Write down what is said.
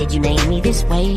did you name me this way?